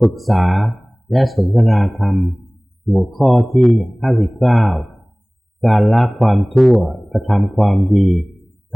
ปรึกษาและสนทนาธรรม หัวข้อที่ 59 การละความชั่วกระทำความดี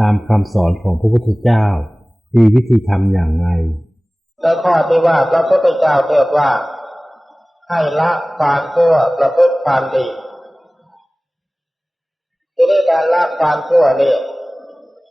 ตามคำสอนของพระพุทธเจ้า มีวิธีทำอย่างไรในข้อที่ว่าพระพุทธเจ้าเรียกว่า ให้ละความชั่วประพฤติความดีที่นี้การละความชั่วนี่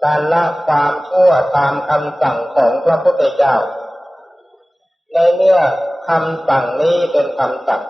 การละความชั่วตามคำสั่งของพระพุทธเจ้าในเมื่อ คำสั่งนี้เป็นคำสั่ง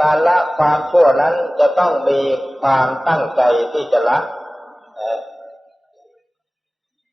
การละความชั่วนั้นจะต้องมีความตั้งใจที่จะละ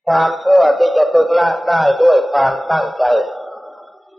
ความชั่วที่จะพึงละได้ด้วยความตั้งใจ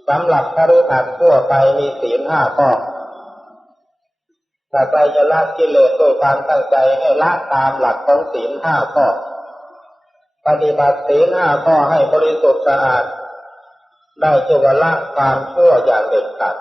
สำหรับคฤหัสถ์ทั่วไปมีศีลห้าข้อถ้าใครจะละกิเลสด้วยความตั้งใจให้ละตามหลักของศีลห้าข้อ ปฏิบัติศีลห้าข้อให้บริสุทธิ์สะอาด ได้ชื่อว่าละความชั่วอย่างเด็ดขาด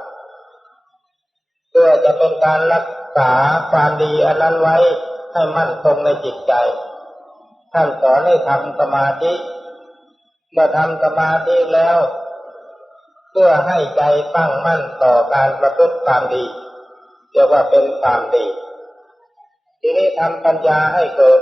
เพื่อจะเป็นการรักษาความดีอันนั้นไว้ให้มั่นคงในจิตใจ ท่านสอนให้ทำสมาธิเมื่อทำสมาธิแล้ว เพื่อให้ใจตั้งมั่นต่อการประพฤติความดีเรียกว่าเป็นความดี ทีนี้ทำปัญญาให้เกิด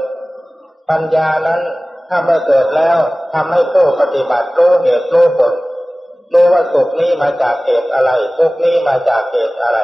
ปัญญานั้นถ้าเมื่อเกิดแล้วทำให้ผู้ปฏิบัติรู้เหตุรู้ผล รู้ว่าสุขนี้มาจากเหตุอะไรทุกนี้มาจากเหตุอะไร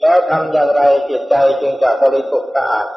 แล้วทำอย่างไรจิตใจจึงจะบริสุทธิ์สะอาด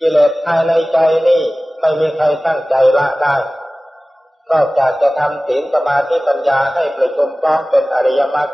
กิเลสภายในใจนี่ไม่มีใครตั้งใจละได้ นอกจากจะทำศีลสมาธิปัญญาให้ประชุมพร้อมเป็นอริยมรรค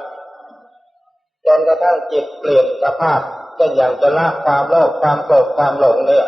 จนกระทั่งจิตเปลี่ยนสภาพเช่นอย่างจะละความโลภความโกรธความหลงเนี่ย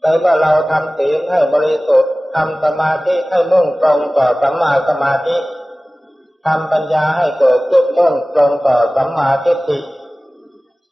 ในเมื่อเราทำศีลให้บริสุทธิ์ ทำสมาธิให้มุ่งตรงต่อสัมมาสมาธิทำปัญญาให้เกิดจุดมุ่งตรงต่อสัมมาทิฏฐิ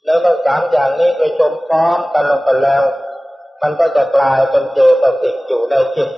แล้วเมื่อสามอย่างนี้ไปชมพร้อมกันลงไปแล้ว มันก็จะกลายเป็นเจตสิกอยู่ในจิต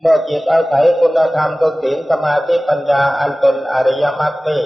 เมื่อจิตอาศัยคุณธรรมคือศีลสมาธิปัญญาอันเป็นอริยมรรคนี่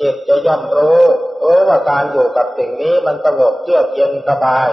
จิตจะย่อมรู้รู้ว่าการอยู่กับสิ่งนี้มันสงบเยือกเย็นสบาย